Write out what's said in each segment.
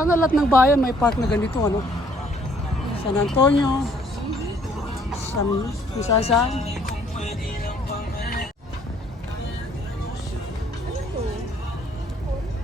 Sana lahat ng bayan may park na ganito, ano? San Antonio, San, saan.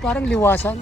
Parang liwasan.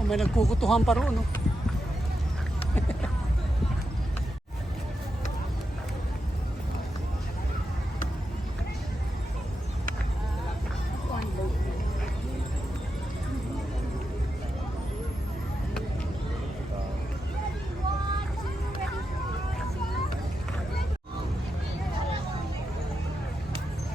Oh, may nagkukutuhan pa roon, no?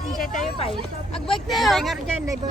Enjoy tayo pa eh. Agbag na yun. Nga dyan, neighbor.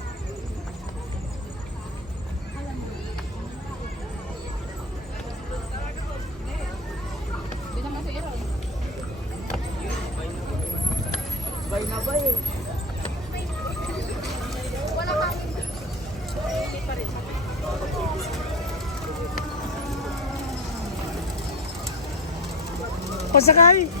Pasakay!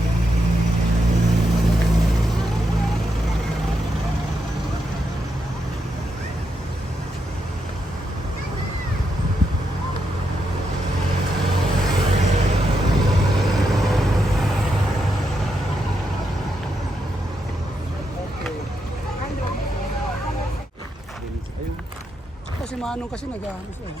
Manong kasi nag-ano siya. eh.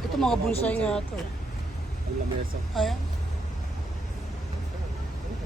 Ito mga bonsai nga ito. Ang lamesa. Ayan.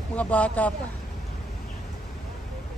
Mga bata pa.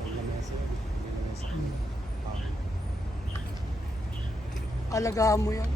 Ang lamesa. Alagaan mo yan.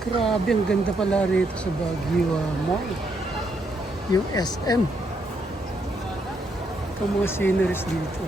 Grabe, ang ganda pala rito sa Baguio ah, Mall. Yung SM. Ito mga sceneries dito.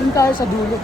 Doon tayo sa dulo.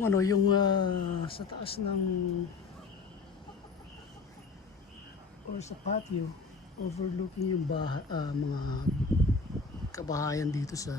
Yung ano, yung ah, sa taas ng or sa patio overlooking yung bah ah, mga kabahayan dito sa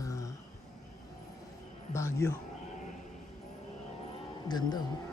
Baguio. Ganda oh.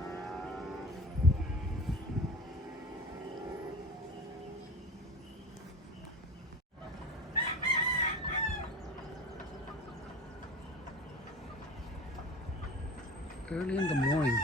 Early in the morning.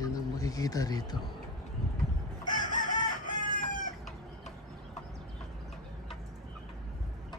Yan ang makikita rito.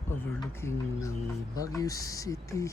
Overlooking ng Baguio City.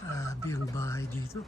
Grabe ang bahay dito.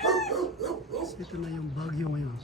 So, ito na yung Baguio ngayon.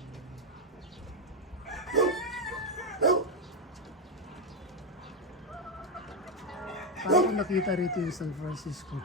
Nakita rito yung San Francisco?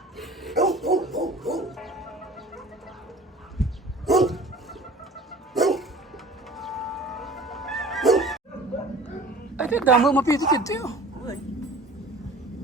Ay, kaya damo mapito dito yun.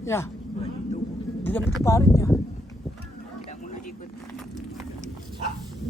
Yeah. Di naman kaparin niya. Tidak mo na ikot.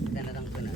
Kita na lang ka na.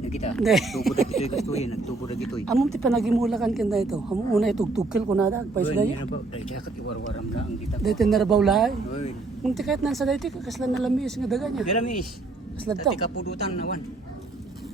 Ya kita. Hindi. Tubo na gito'y gusto yun. Nagtubo na gito'y. Among ti panagimulakan kinda ito. Among una itugtugkil ko na dag. Pais na niya. ba? Dahil kaya kat iwarwaram na ang kita. Dito narabaw lahay. Uy. Kung ti kahit nasa dito, kakaslan na lamiis nga daga niya. Dila mis. Kaslad to. Tati kapudutan na wan.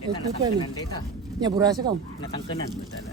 Dita ito pa yun. natangkanan dita. Nya burasa ka. Natangkanan. Batala.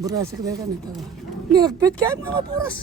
Burasa ka dito nito. Nilagpit ka mga buras.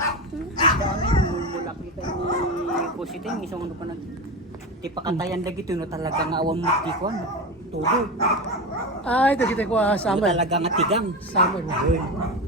Dami yung mula kita ni positive. Isang ano pa nag... Di pakatayan na gito. No talaga nga awang muti ko. Todo. Ay, ito kita ko ah, No summer. talaga nga tigang. Summer.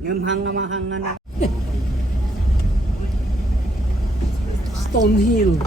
Ngam hanga mahanga na. Stonehill.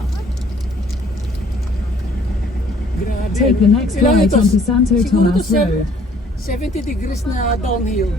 Grabe. Take the next Ilan right ito? onto Santo Siguro to Tomas Road. 70 degrees na downhill.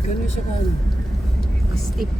Ganun siya ka. ano, Steep.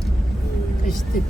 Steep.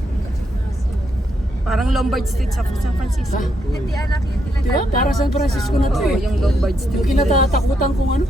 Parang Lombard Street sa San Francisco. Hindi anak yun. Di ba? Para San Francisco na to Oo, eh. yung Lombard Street. Yung kinatatakutan kong ano?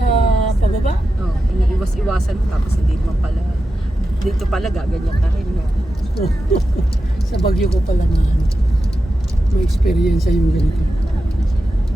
Ah, pababa? Oo, iniiwas-iwasan tapos hindi mo pala. Dito pala gaganyan ka rin. No? sa Baguio ko pala na ano, may experience yung ganito.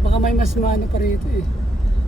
Baka may mas maano pa rito eh.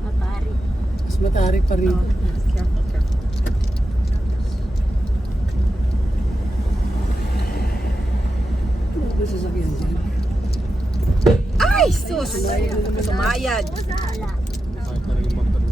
Matari. Mas matarik pa rito. Careful, Ay, sus! Sumayad. Kahit na rin yung motor.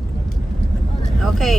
Okay.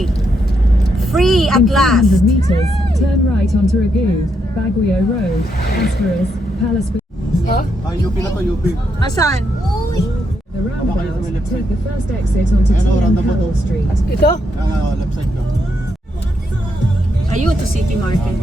Free at last. meters, turn right onto Ragu, Baguio Road, Asperis, Palace. Ha? Ah, UP na to, UP. Asan? The roundabout, take the first exit onto Ano, TM roundabout Powell? Street. Ito? Ah, left side ka. Ayun, to City Market.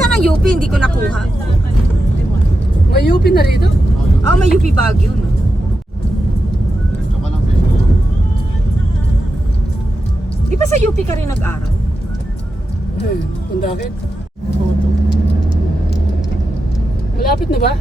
Asan ang UP? Hindi ko nakuha. May UP na rito? Oh, may UP sa school. Di ba sa UP ka rin nag-aral? Eh, kung bakit? Photo. Malapit na ba?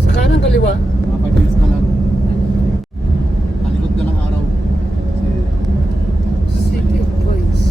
Sa kanan kaliwa. Mga 5 minutes ka lang. Talikod ka ng araw. Kasi City of Pines.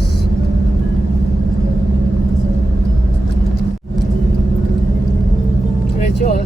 Diretso ah.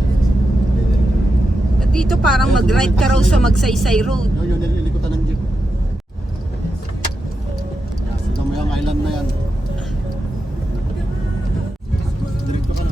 At dito parang mag-right ka raw sa Magsaysay Road. yun, yun, nililikutan ng jeep. Tignan mo yung island na yan. Diretso ka na.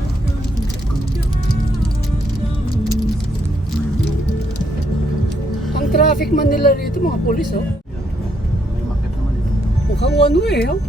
Ang traffic man nila rito mga pulis oh. May market naman eh. Mukhang one way oh.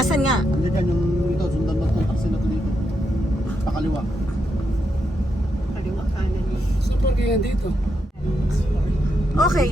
Asan nga? Nandiyan yan yung ito, sundan mo itong taxi na ito dito. Pakaliwa. Kaliwa kanan niya. Saan parkingan dito? Okay.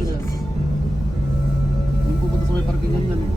Yung pupunta sa may parkingan yan eh.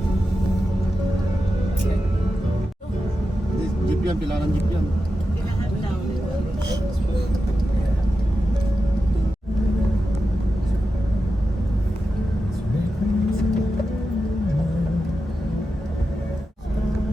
Hindi, jeep yan, pilaran jeep yan.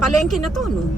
Palengke na to, no?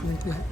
Like that.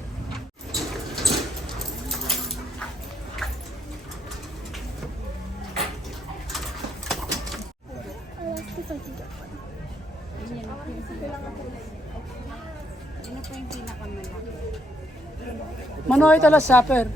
Manoy tala supper.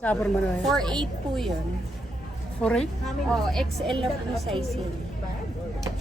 Supper manoy. 4.8 po yun. For eight? Oh, XL lang po size yun.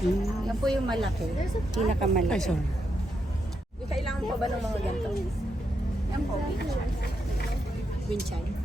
Mm. Yan po yung malaki. Pinakamalaki. Ay, sorry. Pa ba ng mga ganito? Yan po. Winchay. Kuya,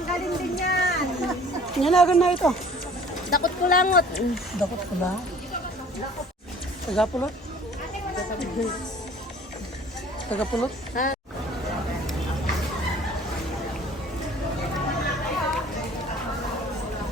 Tatanggalin din yan. Nyanagan na ito. Dakot ko langot. Dakot ko lang. Tagapulot? Tagapulot?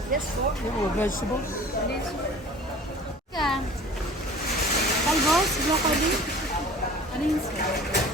Yes. Yung mga vegetables? Ka. Talbos, broccoli. Ano yun?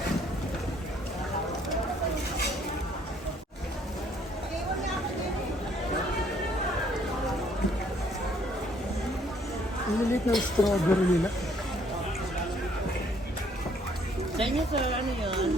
Ng strawberry nila. Sa inyo sir, ano yun?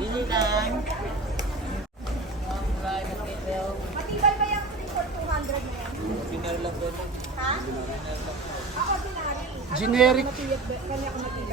Dili lang. Generic. Baby potato?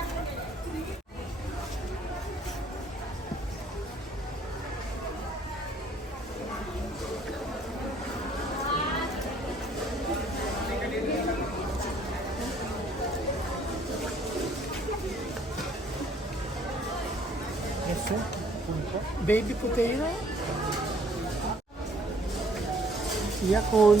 Yakon.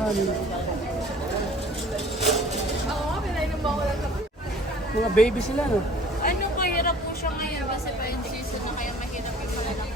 Ano? Mga baby sila, no? Ano kahirap po siya ngayon kasi pa in season na kaya mahirap yung malalaki.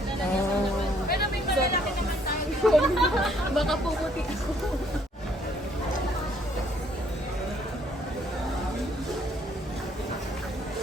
Pero may malalaki naman tayo. Baka puputi ako.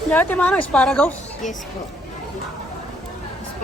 Yate mana, asparagus. Yes po.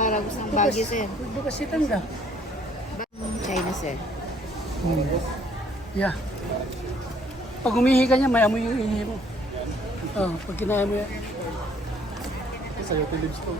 Asparagus ng Baguio, sir. Bukas sitan ka. China, sir. Hmm. Yeah. Pag umihi ka niya, may amoy yung ihi mo. Oh, pag kinain mo yan. Sayote lips ko.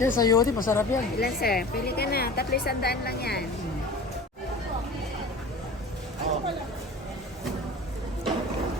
Yan, sayote, masarap yan. Ilan, sir? Pili ka na. Tatlo sandaan lang yan.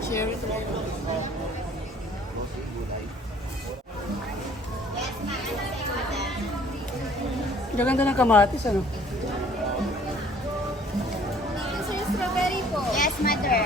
Cherry Gaganda ng kamatis, ano? Sir, strawberry po. Yes, mother.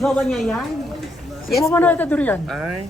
Gawa niya yan? Yes, mo na ito durian. Ay.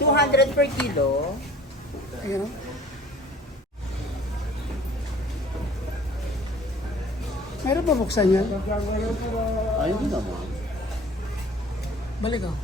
200 per kilo. Ayan, oh. Meron ba buksan yan? Ay, hindi naman. Balik oh.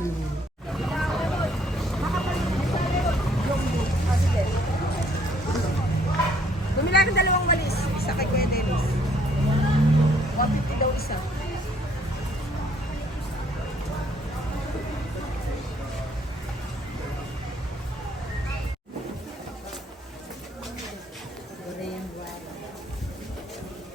Ayun. Bumila ng dalawang walis. Isa kay Kuya Dennis. 150 daw isa.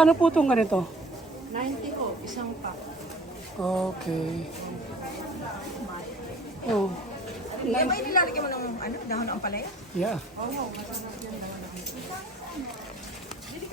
Magkano po itong ganito? 90 po, isang pack. Okay. Oh. Kaya may nilalagyan mo ng ano, dahon ng ampalaya? Yeah.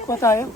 Kuha tayo?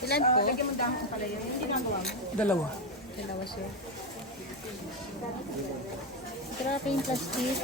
Ilan po? Lagyan mo dahon ng ampalaya. Yung ginagawa mo. Dalawa. Dalawa, sir. Grabe yung plastic.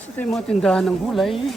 So, ito yung mga tindahan ng gulay.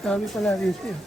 Dami pala rito. eh.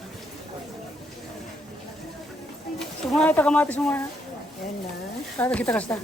So, mga ito kamatis mo mga. Yan na. Tata kita kasta.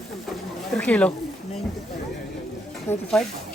Per kilo. 95. 95?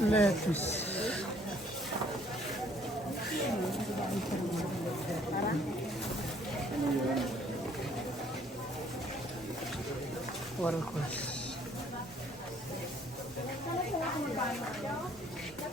Lettuce. Watercress.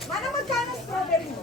Mana magkano strawberry mo?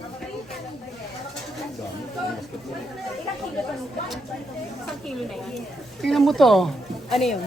Isang kilo na yan. Tingnan mo to. Ano yun?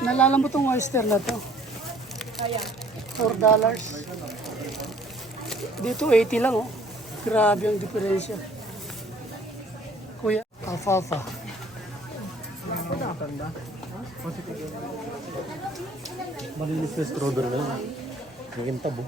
Nalala mo tong oyster na to. $4 dollars. Dito 80 lang oh. Grabe ang diferensya. Kuya, alfalfa. Malinis na strawberry na yun. Naging tabo.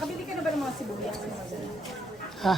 Kabili ka na ba ng mga sibuyas? Ha?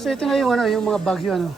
So ito na yung ano, yung mga bagyo ano.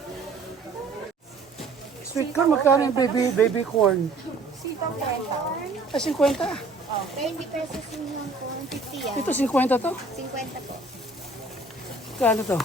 Sweet corn, magkano yung baby, baby corn? Sitang Ah, 40. 50. 20 pesos yun lang po. 50 yan. Ito 50 to. 50 po. Kano to?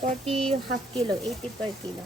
40 half kilo, 80 per kilo.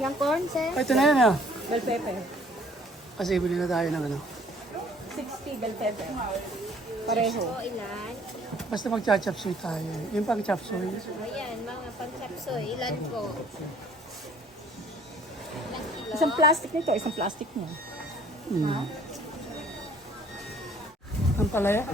Yung corn, sir? Ah, ito na yan ah. Bell pepper. Kasi bili na tayo ng ano. 60 bell pepper. Pareho. O, ilan? Basta mag-chop suey tayo. Yung pang chop suey. Ayan, mga pang-chapsoy. Ilan po? Ilang kilo? Isang plastic nito, isang plastic mo. Hmm. Ang palaya.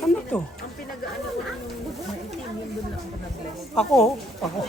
Ano to? Ang pinag-ano ko ng maitim, yun doon lang ako nag-bless. Ako, ako.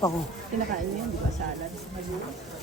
pa ko. Kinakain niyo yan, di ba? Salad.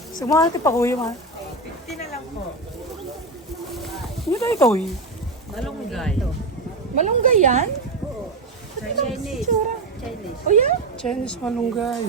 Sumahati pa kuya ma. 50 na lang po. Hindi tayo ito eh. Malunggay. Malunggay yan? Chinese. Chinese. Oh yeah? Chinese malunggay.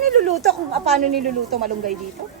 Niluluto? Kung ah, paano niluluto malunggay dito?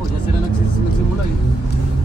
Oh, diyan sila nagsimula eh.